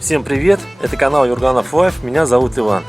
Всем привет, это канал Юрганов Лайф, меня зовут Иван.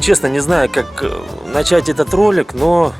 Честно, не знаю, как э, начать этот ролик, но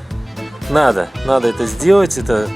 надо, надо это сделать, это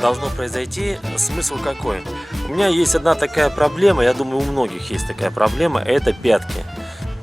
должно произойти. Смысл какой? У меня есть одна такая проблема, я думаю, у многих есть такая проблема, это пятки.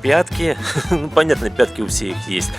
Пятки, ну понятно, пятки у всех есть.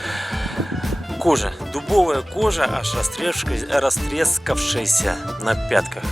Кожа, дубовая кожа, аж растрескавшаяся- растрескавшаяся на пятках.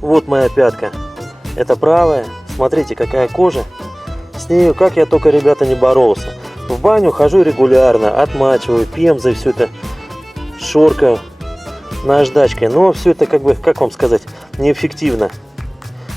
Вот моя пятка. Это правая. Смотрите, какая кожа. С нею, как я только, ребята, не боролся. В баню хожу регулярно, отмачиваю, пемзой все это шоркаю наждачкой. Но все это, как бы, как вам сказать, неэффективно.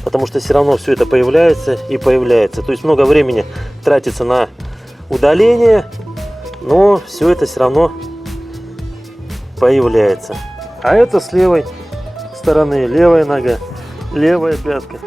Потому что все равно все это появляется и появляется. То есть много времени тратится на удаление, но все это все равно появляется. А это с левой стороны, левая нога, левая пятка.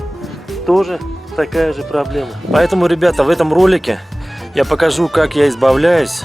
Тоже такая же проблема. Поэтому, ребята, в этом ролике я покажу, как я избавляюсь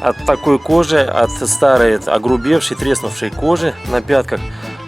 от такой кожи, от старой, огрубевшей, треснувшей кожи на пятках,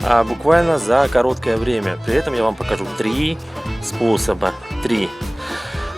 а буквально за короткое время. При этом я вам покажу три способа. Три.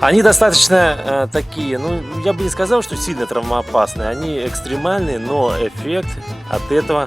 Они достаточно э, такие, ну, я бы не сказал, что сильно травмоопасные. Они экстремальные, но эффект от этого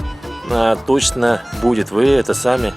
э, точно будет. Вы это сами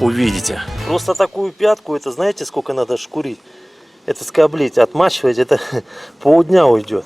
увидите. Просто такую пятку, это знаете, сколько надо шкурить? Это скоблить, отмачивать, это полдня уйдет.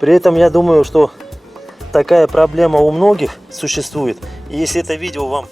При этом я думаю, что такая проблема у многих существует. И если это видео вам,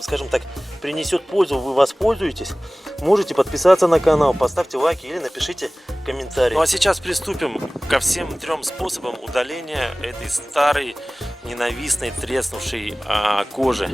скажем так, принесет пользу, вы воспользуетесь, можете подписаться на канал, поставьте лайки или напишите комментарий. Ну а сейчас приступим ко всем трем способам удаления этой старой, ненавистной, треснувшей а, кожи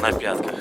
на пятках.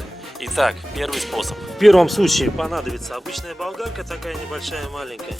Итак, первый способ. В первом случае понадобится обычная болгарка, такая небольшая, маленькая,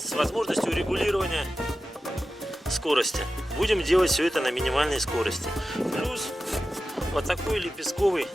с возможностью регулирования скорости. Будем делать все это на минимальной скорости. Плюс вот такой лепестковый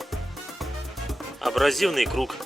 абразивный круг.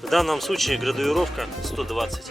В данном случае градуировка 120.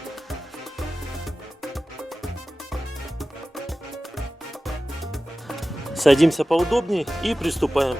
Садимся поудобнее и приступаем.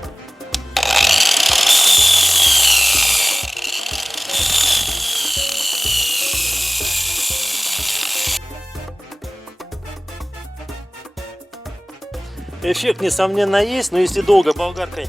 Эффект, несомненно, есть, но если долго болгаркой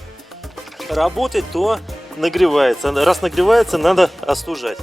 работать, то нагревается. Раз нагревается, надо остужать.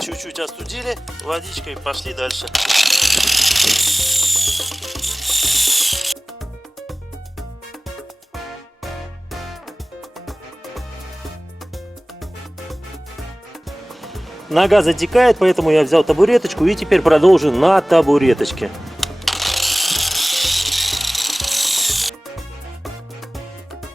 Чуть-чуть остудили водичкой, пошли дальше. Нога затекает, поэтому я взял табуреточку и теперь продолжу на табуреточке.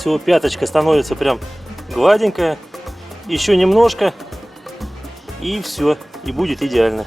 Все, пяточка становится прям гладенькая. Еще немножко. И все. И будет идеально.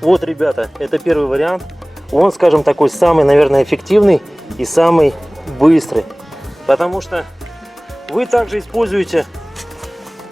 Вот, ребята, это первый вариант. Он, скажем, такой самый, наверное, эффективный и самый быстрый. Потому что вы также используете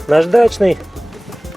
наждачный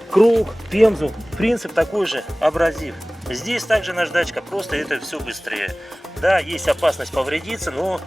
круг, пемзу. Принцип такой же, абразив. Здесь также наждачка, просто это все быстрее. Да, есть опасность повредиться, но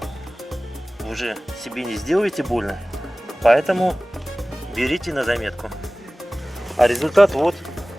уже себе не сделаете больно. Поэтому берите на заметку. А результат вот,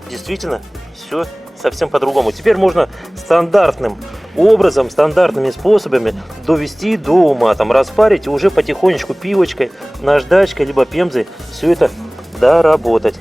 действительно, все совсем по-другому. Теперь можно стандартным образом, стандартными способами довести до ума, там распарить и уже потихонечку пилочкой, наждачкой, либо пемзой все это доработать.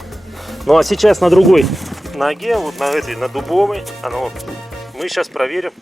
Ну а сейчас на другой ноге, вот на этой, на дубовой, оно, мы сейчас проверим,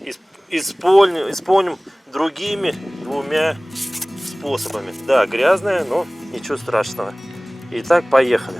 исп- исполним, исполним другими двумя способами. Да, грязная, но ничего страшного. Итак, поехали.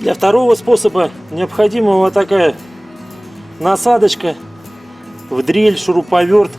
Для второго способа необходима вот такая насадочка в дрель, шуруповерт,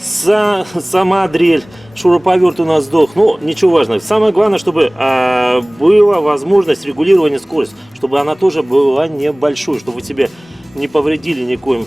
Са- сама дрель, шуруповерт у нас сдох. Ну, ничего важного. Самое главное, чтобы а, была возможность регулирования скорости, чтобы она тоже была небольшой, чтобы вы себе не повредили никоим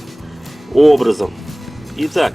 образом. Итак,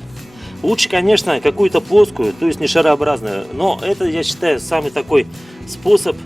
лучше, конечно, какую-то плоскую, то есть не шарообразную, но это, я считаю, самый такой способ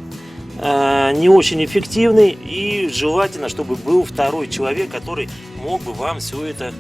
э, не очень эффективный и желательно, чтобы был второй человек, который мог бы вам все это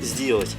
сделать.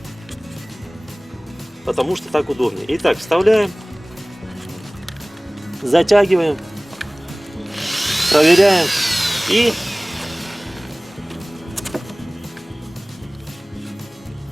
Потому что так удобнее. Итак, вставляем, затягиваем, проверяем и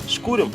шкурим.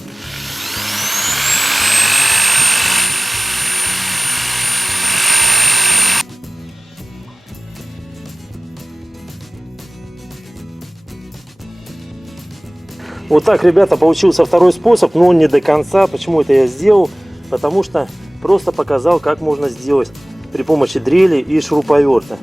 Вот так, ребята, получился второй способ, но не до конца. Почему это я сделал? Потому что просто показал, как можно сделать при помощи дрели и шуруповерта.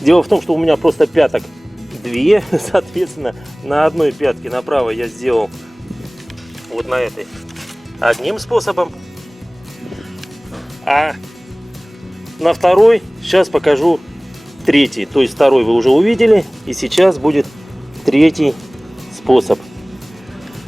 Дело в том, что у меня просто пяток две, соответственно, на одной пятке направо я сделал вот на этой одним способом, а на второй сейчас покажу третий. То есть второй вы уже увидели, и сейчас будет третий способ.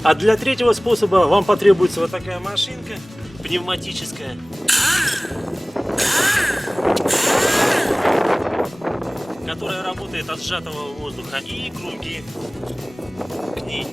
А для третьего способа вам потребуется вот такая машинка пневматическая. Которая работает от сжатого воздуха и круги к ней.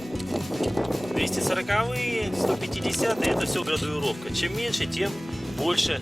240-е, 150 это все градуировка. Чем меньше, тем больше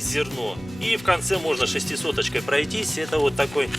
зерно. И в конце можно шестисоточкой пройтись. Это вот такой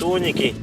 тоненький,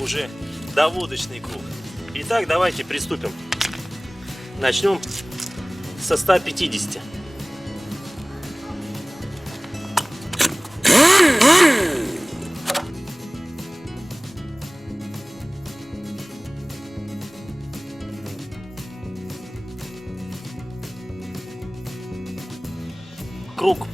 уже доводочный круг. Итак, давайте приступим. Начнем со 150.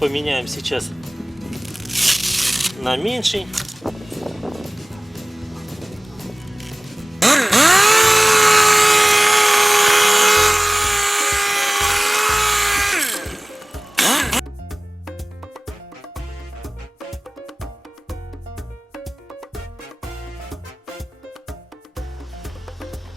Поменяем сейчас на меньший.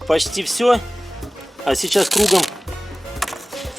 Почти все. А сейчас кругом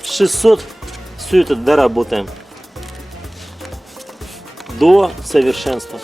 600 все это доработаем до совершенства.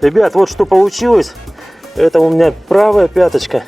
Ребят, вот что получилось. Это у меня правая пяточка.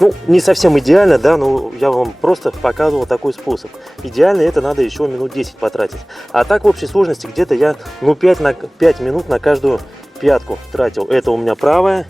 Ну, не совсем идеально, да, но я вам просто показывал такой способ. Идеально это надо еще минут 10 потратить. А так в общей сложности где-то я, ну, 5, на, 5 минут на каждую пятку тратил. Это у меня правая.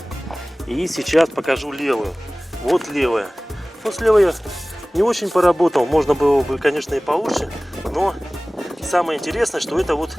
И сейчас покажу левую. Вот левая. Ну, с левой я не очень поработал. Можно было бы, конечно, и получше. Но самое интересное, что это вот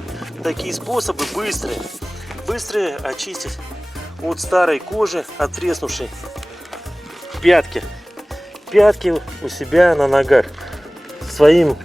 такие способы быстрые. Быстрые очистить от старой кожи, от треснувшей пятки. Пятки у себя на ногах. Своим,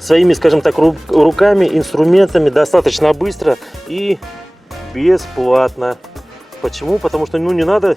своими, скажем так, руками, инструментами достаточно быстро и бесплатно. Почему? Потому что ну, не надо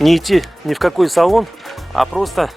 не идти ни в какой салон, а просто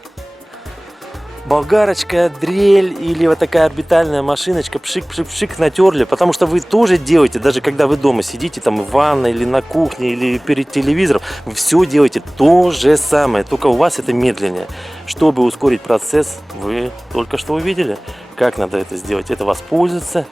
болгарочка, дрель или вот такая орбитальная машиночка, пшик-пшик-пшик натерли, потому что вы тоже делаете, даже когда вы дома сидите там в ванной или на кухне или перед телевизором, вы все делаете то же самое, только у вас это медленнее. Чтобы ускорить процесс, вы только что увидели, как надо это сделать. Это воспользоваться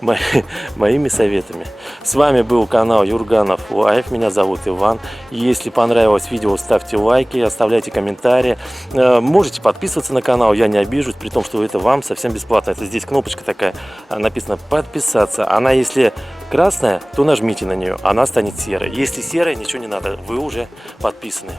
моими советами. С вами был канал Юрганов Лайф. Меня зовут Иван. Если понравилось видео, ставьте лайки, оставляйте комментарии. Э, можете подписываться на канал, я не обижусь, при том, что это вам совсем бесплатно. Это здесь кнопочка такая, э, написано подписаться. Она если красная, то нажмите на нее, она станет серой. Если серая, ничего не надо, вы уже подписаны.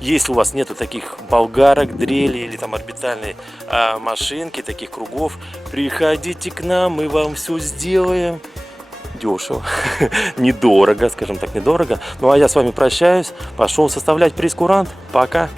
Если у вас нету таких болгарок, дрели или там орбитальной а, машинки, таких кругов, приходите к нам, мы вам все сделаем. Дешево, недорого, скажем так, недорого. Ну а я с вами прощаюсь, пошел составлять прескурант. Пока.